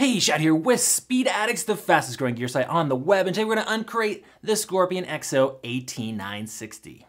Hey, Shad here with Speed Addicts, the fastest growing gear site on the web, and today we're gonna uncrate the Scorpion EXO AT960.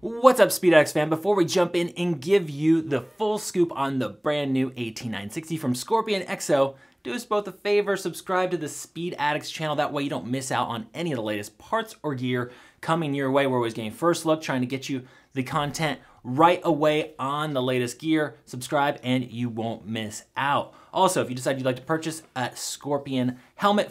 What's up, Speed Addicts fan? Before we jump in and give you the full scoop on the brand new AT960 from Scorpion EXO, do us both a favor, subscribe to the Speed Addicts channel. That way you don't miss out on any of the latest parts or gear coming your way. We're always getting first look, trying to get you the content right away on the latest gear. Subscribe and you won't miss out. Also, if you decide you'd like to purchase a Scorpion helmet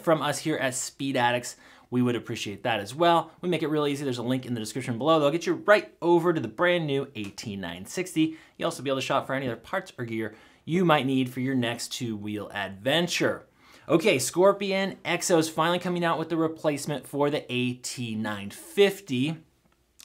from us here at Speed Addicts, we would appreciate that as well. We make it real easy. There's a link in the description below. They'll get you right over to the brand new AT960. You'll also be able to shop for any other parts or gear you might need for your next two-wheel adventure. Okay, Scorpion EXO is finally coming out with the replacement for the AT950.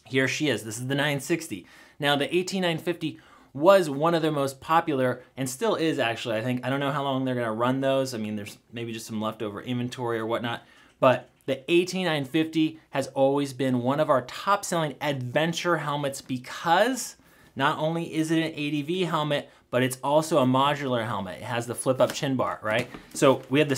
Here she is. This is the 960. Now, the AT950 was one of their most popular and still is actually, I think. I don't know how long they're going to run those. I mean, there's maybe just some leftover inventory or whatnot. But the AT950 has always been one of our top selling adventure helmets because not only is it an ADV helmet, but it's also a modular helmet. It has the flip up chin bar, right? So we have the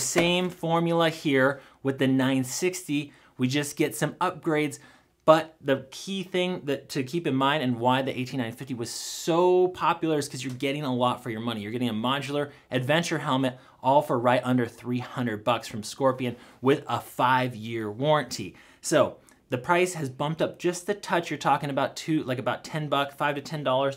same formula here with the 960. We just get some upgrades but the key thing that to keep in mind and why the AT950 was so popular is because you're getting a lot for your money. You're getting a modular adventure helmet all for right under 300 bucks from Scorpion with a five-year warranty. So the price has bumped up just a touch. You're talking about two, like about 10 bucks, five to $10,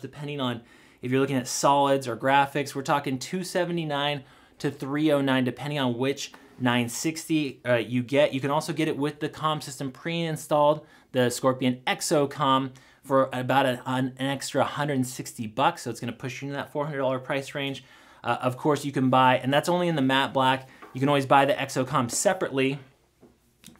depending on if you're looking at solids or graphics. We're talking 279 to 309, depending on which 960 uh, you get. You can also get it with the COM system pre-installed, the Scorpion EXO-COM for about a, an extra 160 bucks. So it's gonna push you into that $400 price range. Uh, of course, you can buy, and that's only in the matte black. You can always buy the EXO-COM separately,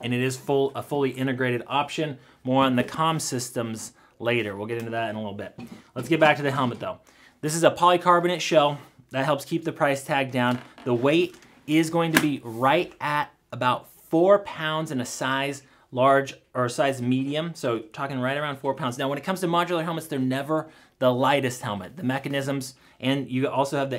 and it is full a fully integrated option. More on the COM systems later. We'll get into that in a little bit. Let's get back to the helmet though. This is a polycarbonate shell. That helps keep the price tag down. The weight is going to be right at about four pounds in a size large or size medium. So talking right around four pounds. Now, when it comes to modular helmets, they're never the lightest helmet. The mechanisms, and you also have the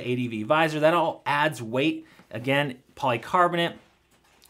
ADV visor, that all adds weight. Again, polycarbonate,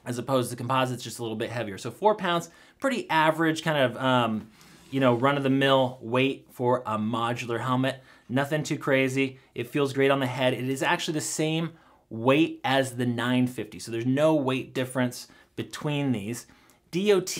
as opposed to composites, just a little bit heavier. So four pounds, pretty average kind of, um, you know, run-of-the-mill weight for a modular helmet. Nothing too crazy. It feels great on the head. It is actually the same weight as the 950. So there's no weight difference between these. DOT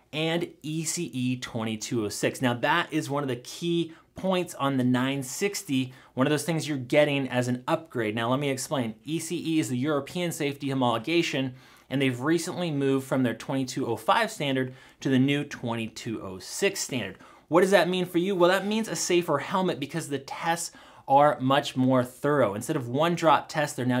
and ECE 2206. Now that is one of the key points on the 960, one of those things you're getting as an upgrade. Now let me explain. ECE is the European Safety Homologation, and they've recently moved from their 2205 standard to the new 2206 standard. What does that mean for you? Well, that means a safer helmet because the tests are much more thorough. Instead of one drop test, they're now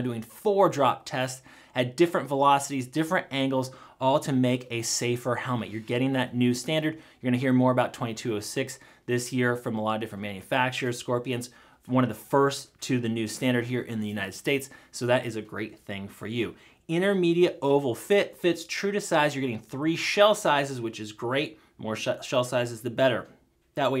doing four drop tests at different velocities, different angles, all to make a safer helmet. You're getting that new standard. You're gonna hear more about 2206 this year from a lot of different manufacturers. Scorpion's one of the first to the new standard here in the United States, so that is a great thing for you. Intermediate oval fit fits true to size. You're getting three shell sizes, which is great. More sh shell sizes, the better. That way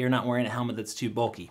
you're not wearing a helmet that's too bulky.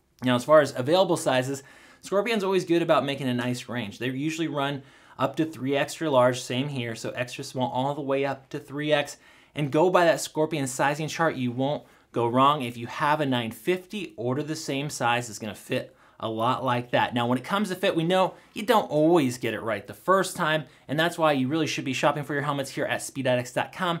Now, as far as available sizes, Scorpion's always good about making a nice range. They usually run up to 3 extra large, same here, so extra small all the way up to 3X. And go by that Scorpion sizing chart, you won't go wrong. If you have a 950, order the same size, it's gonna fit a lot like that. Now, when it comes to fit, we know you don't always get it right the first time, and that's why you really should be shopping for your helmets here at speedaddicts.com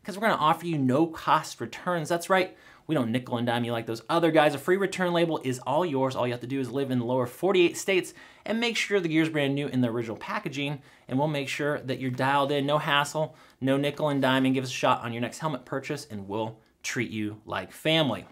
because we're gonna offer you no cost returns. That's right, we don't nickel and dime you like those other guys. A free return label is all yours. All you have to do is live in the lower 48 states and make sure the gear's brand new in the original packaging, and we'll make sure that you're dialed in. No hassle, no nickel and diming. Give us a shot on your next helmet purchase, and we'll treat you like family.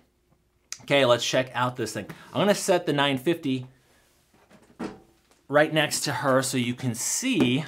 Okay, let's check out this thing. I'm gonna set the 950 right next to her so you can see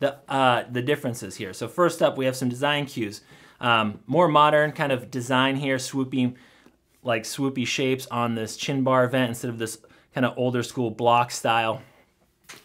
the, uh, the differences here. So first up, we have some design cues. Um, more modern kind of design here, swooping, like swoopy shapes on this chin bar vent instead of this kind of older school block style.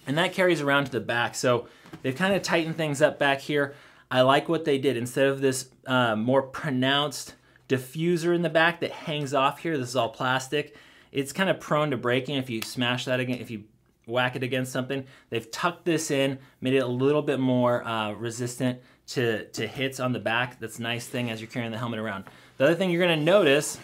And that carries around to the back. So they've kind of tightened things up back here. I like what they did. Instead of this uh, more pronounced diffuser in the back that hangs off here, this is all plastic, it's kind of prone to breaking if you smash that again, if you whack it against something. They've tucked this in, made it a little bit more uh, resistant to, to hits on the back. That's a nice thing as you're carrying the helmet around. The other thing you're gonna notice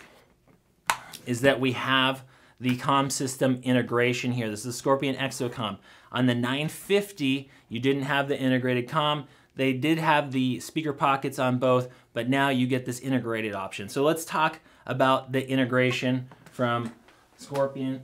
is that we have the com system integration here. This is the Scorpion EXO-COM. On the 950, you didn't have the integrated com. They did have the speaker pockets on both, but now you get this integrated option. So let's talk about the integration from Scorpion.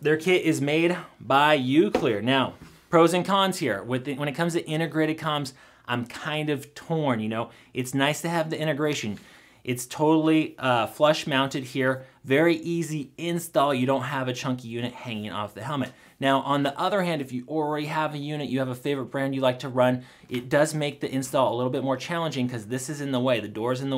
Their kit is made by Uclear. Now, pros and cons here. With the, when it comes to integrated comms, I'm kind of torn, you know. It's nice to have the integration. It's totally uh, flush mounted here. Very easy install. You don't have a chunky unit hanging off the helmet. Now, on the other hand, if you already have a unit, you have a favorite brand you like to run, it does make the install a little bit more challenging because this is in the way. The door's in the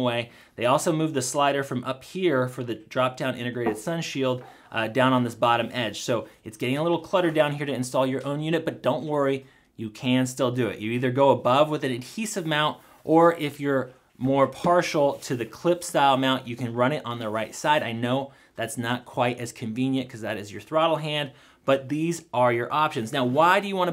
way. They also moved the slider from up here for the drop-down integrated sun shield uh, down on this bottom edge. So it's getting a little cluttered down here to install your own unit, but don't worry, you can still do it. You either go above with an adhesive mount, or if you're more partial to the clip style mount, you can run it on the right side. I know that's not quite as convenient because that is your throttle hand, but these are your options. Now, why do you want to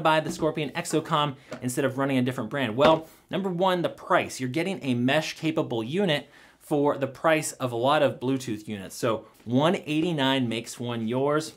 buy the Scorpion EXO-COM instead of running a different brand? Well, number one, the price. You're getting a mesh capable unit for the price of a lot of Bluetooth units. So 189 makes one yours.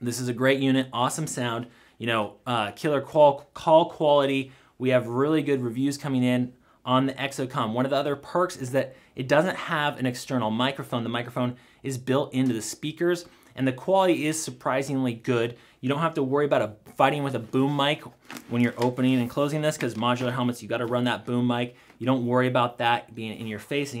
This is a great unit, awesome sound, you know, uh, killer call, call quality. We have really good reviews coming in on the EXO-COM. One of the other perks is that it doesn't have an external microphone. The microphone is built into the speakers and the quality is surprisingly good. You don't have to worry about a, fighting with a boom mic when you're opening and closing this because modular helmets, you gotta run that boom mic. You don't worry about that being in your face and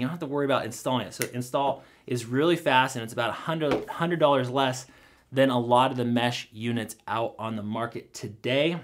you don't have to worry about installing it. So install is really fast and it's about $100, $100 less than a lot of the mesh units out on the market today.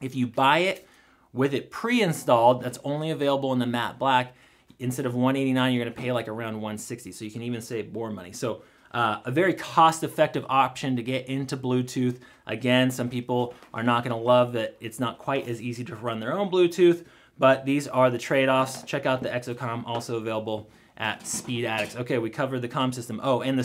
If you buy it with it pre-installed, that's only available in the matte black, instead of 189 you're gonna pay like around 160 so you can even save more money so uh, a very cost-effective option to get into Bluetooth. Again, some people are not going to love that it's not quite as easy to run their own Bluetooth, but these are the trade-offs. Check out the EXO-COM, also available at Speed Addicts. Okay, we covered the com system. Oh, and the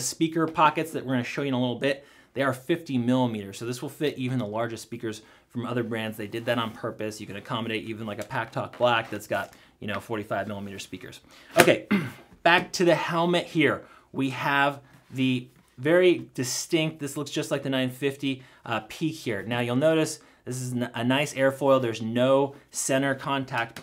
speaker pockets that we're going to show you in a little bit, they are 50 millimeters, so this will fit even the largest speakers from other brands. They did that on purpose. You can accommodate even like a Packtalk Black that's got, you know, 45 millimeter speakers. Okay, back to the helmet here. We have the very distinct, this looks just like the 950 uh, peak here. Now you'll notice this is a nice airfoil. There's no center contact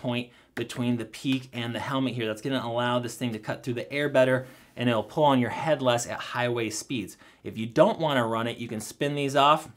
point between the peak and the helmet here. That's gonna allow this thing to cut through the air better and it'll pull on your head less at highway speeds. If you don't wanna run it, you can spin these off.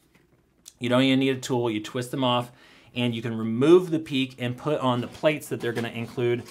You don't even need a tool, you twist them off and you can remove the peak and put on the plates that they're gonna include.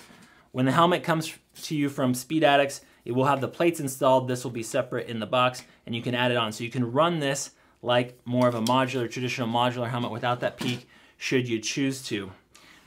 When the helmet comes to you from Speed Addicts, it will have the plates installed. This will be separate in the box and you can add it on. So you can run this like more of a modular, traditional modular helmet without that peak should you choose to.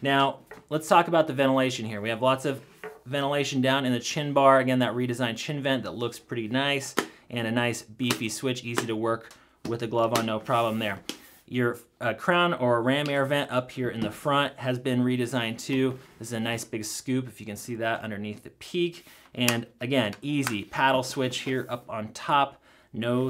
Now, let's talk about the ventilation here. We have lots of ventilation down in the chin bar. Again, that redesigned chin vent that looks pretty nice and a nice beefy switch, easy to work with a glove on, no problem there. Your uh, crown or ram air vent up here in the front has been redesigned too. This is a nice big scoop, if you can see that underneath the peak. And again, easy paddle switch here up on top. No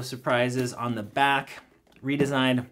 surprises on the back. Redesigned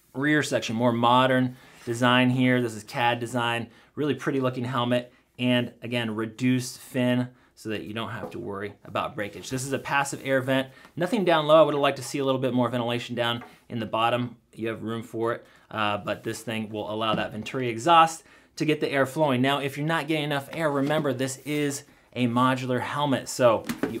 rear section, more modern design here. This is CAD design, really pretty looking helmet. And again, reduced fin so that you don't have to worry about breakage. This is a passive air vent. Nothing down low. I would have liked to see a little bit more ventilation down in the bottom. You have room for it, uh, but this thing will allow that Venturi exhaust to get the air flowing. Now, if you're not getting enough air, remember this is a modular helmet. So you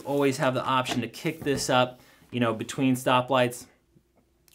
always have the option to kick this up, you know, between stoplights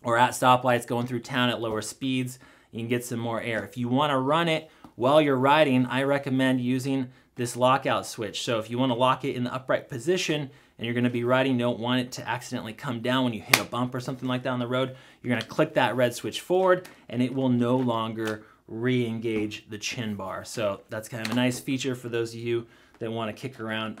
or at stoplights going through town at lower speeds. You can get some more air. If you want to run it while you're riding, I recommend using this lockout switch. So if you want to lock it in the upright position and you're going to be riding, don't want it to accidentally come down when you hit a bump or something like that on the road, you're going to click that red switch forward and it will no longer re-engage the chin bar. So that's kind of a nice feature for those of you that want to kick around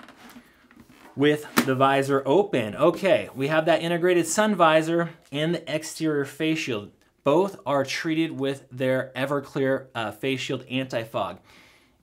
with the visor open. Okay, we have that integrated sun visor and the exterior face shield. Both are treated with their Everclear uh, face shield anti-fog.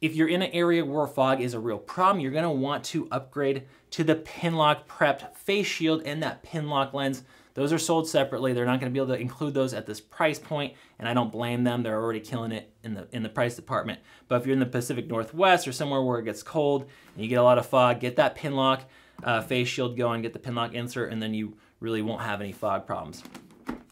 if you're in an area where fog is a real problem, you're gonna want to upgrade to the Pinlock prepped face shield and that Pinlock lens. Those are sold separately. They're not gonna be able to include those at this price point, and I don't blame them. They're already killing it in the, in the price department. But if you're in the Pacific Northwest or somewhere where it gets cold and you get a lot of fog, get that Pinlock uh, face shield going, get the Pinlock insert, and then you really won't have any fog problems.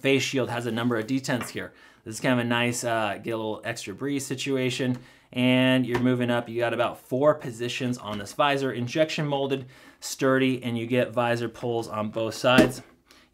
Face shield has a number of detents here. This is kind of a nice, uh, get a little extra breeze situation and you're moving up. You got about four positions on this visor, injection molded, sturdy, and you get visor pulls on both sides.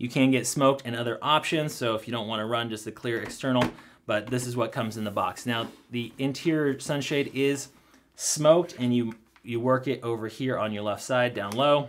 You can get smoked and other options, so if you don't want to run just a clear external, but this is what comes in the box. Now, the interior sunshade is smoked, and you, you work it over here on your left side, down low.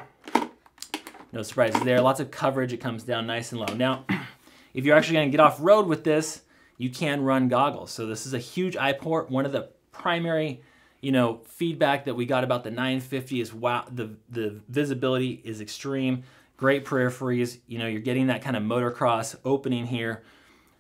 No surprises there. Lots of coverage. It comes down nice and low. Now, if you're actually going to get off road with this, you can run goggles. So this is a huge eye port. One of the primary you know feedback that we got about the 950 is wow the the visibility is extreme great peripheries you. Know you're getting that kind of motocross opening here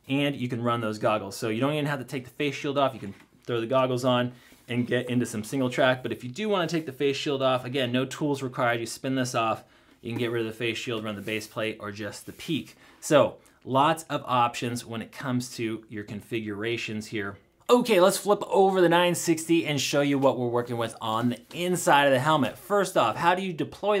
and you can run those goggles. So you don't even have to take the face shield off. You can throw the goggles on and get into some single track. But if you do want to take the face shield off again no tools required. You spin this off. You can get rid of the face shield run the base plate or just the peak. So lots of options when it comes to your configurations here. Okay, let's flip over the 960 and show you what we're working with on the inside of the helmet. First off, how do you deploy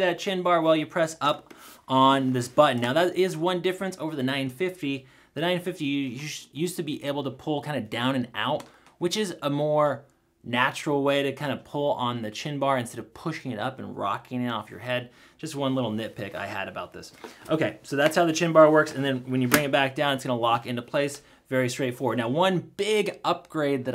that chin bar? Well, you press up on this button. Now that is one difference over the 950. The 950 you used to be able to pull kind of down and out, which is a more natural way to kind of pull on the chin bar instead of pushing it up and rocking it off your head. Just one little nitpick I had about this. Okay, so that's how the chin bar works. And then when you bring it back down, it's gonna lock into place very straightforward. Now, one big upgrade that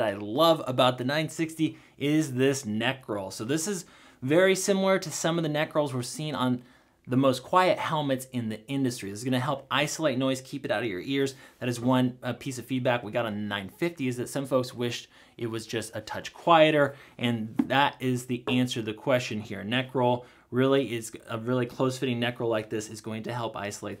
I love about the 960 is this neck roll. So this is very similar to some of the neck rolls we're seeing on the most quiet helmets in the industry. This is gonna help isolate noise, keep it out of your ears. That is one uh, piece of feedback we got on the 950 is that some folks wished it was just a touch quieter, and that is the answer to the question here. Neck roll really is a really close fitting neck roll like this is going to help isolate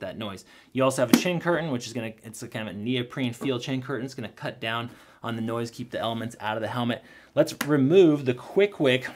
that noise. You also have a chin curtain, which is gonna, it's a kind of a neoprene feel chin curtain. It's gonna cut down on the noise, keep the elements out of the helmet. Let's remove the KwikWick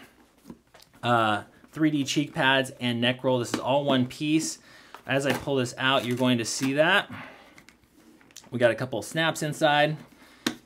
uh, 3D cheek pads and neck roll. This is all one piece. As I pull this out, you're going to see that. We got a couple snaps inside.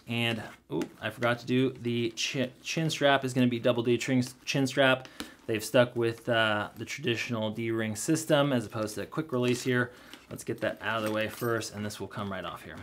And, oh, I forgot to do the chin, chin strap is going to be double D chin strap. They've stuck with uh, the traditional D-ring system as opposed to a quick release here. Let's get that out of the way first, and this will come right off here.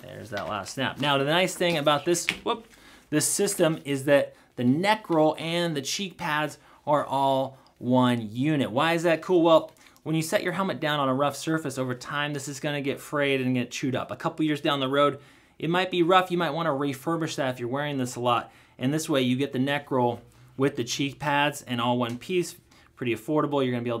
There's that last snap. Now, the nice thing about this, whoop, this system is that the neck roll and the cheek pads are all one unit. Why is that cool? Well, when you set your helmet down on a rough surface over time, this is gonna get frayed and get chewed up. A couple years down the road, it might be rough. You might wanna refurbish that if you're wearing this a lot. And this way you get the neck roll with the cheek pads and all one piece. Pretty affordable. You're going to be able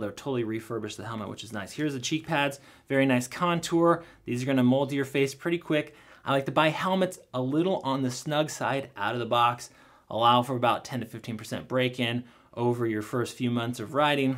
to totally refurbish the helmet, which is nice. Here's the cheek pads. Very nice contour. These are going to mold to your face pretty quick. I like to buy helmets a little on the snug side out of the box. Allow for about 10 to 15% break-in over your first few months of riding.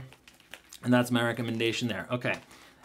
And that's my recommendation there. Okay.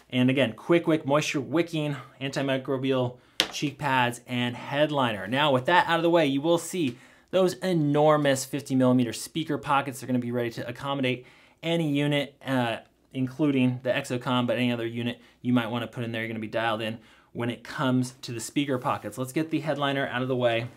And again, quick wick, moisture wicking, antimicrobial cheek pads, and headliner. Now with that out of the way, you will see those enormous 50 millimeter speaker pockets are gonna be ready to accommodate any unit, uh, including the EXO-COM, but any other unit you might wanna put in there, you're gonna be dialed in when it comes to the speaker pockets. Let's get the headliner out of the way.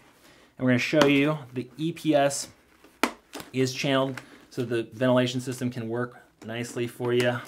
And we're gonna show you the EPS is channeled so the ventilation system can work nicely for you.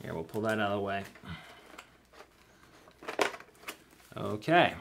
Here, we'll pull that out of the way. Okay.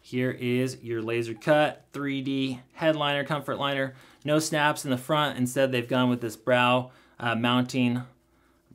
Here is your laser cut 3D headliner, comfort liner. No snaps in the front. Instead, they've gone with this brow uh, mounting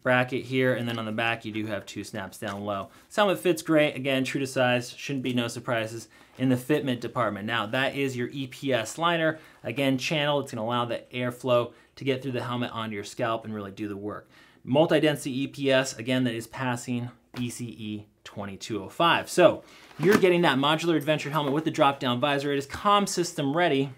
bracket here. And then on the back, you do have two snaps down low. This helmet fits great. Again, true to size. Shouldn't be no surprises in the fitment department. Now, that is your EPS liner. Again, channel. It's going to allow the airflow to get through the helmet onto your scalp and really do the work. Multi-density EPS, again, that is passing ECE 2205. So you're getting that modular adventure helmet with the drop-down visor. It is COM system ready.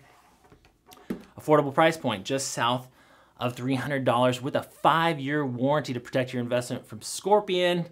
Affordable price point, just south of $300 with a five-year warranty to protect your investment from Scorpion.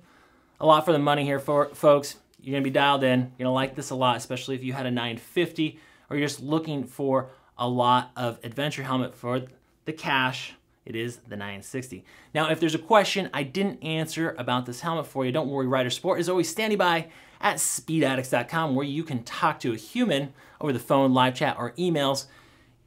A lot for the money here, for, folks. You're gonna be dialed in. You're gonna like this a lot, especially if you had a 950 or you're just looking for a lot of adventure helmet for the cash, it is the 960. Now, if there's a question I didn't answer about this helmet for you, don't worry, Rider Sport is always standing by at speedaddicts.com where you can talk to a human over the phone, live chat, or emails.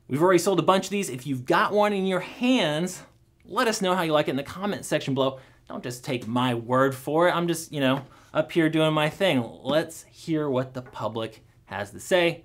We've already sold a bunch of these. If you've got one in your hands, let us know how you like it in the comment section below. Don't just take my word for it. I'm just, you know, up here doing my thing. Let's hear what the public has to say.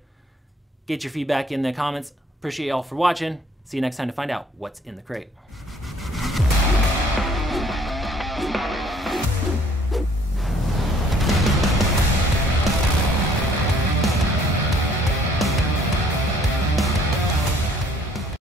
Get your feedback in the comments. Appreciate y'all for watching. See you next time to find out what's in the crate.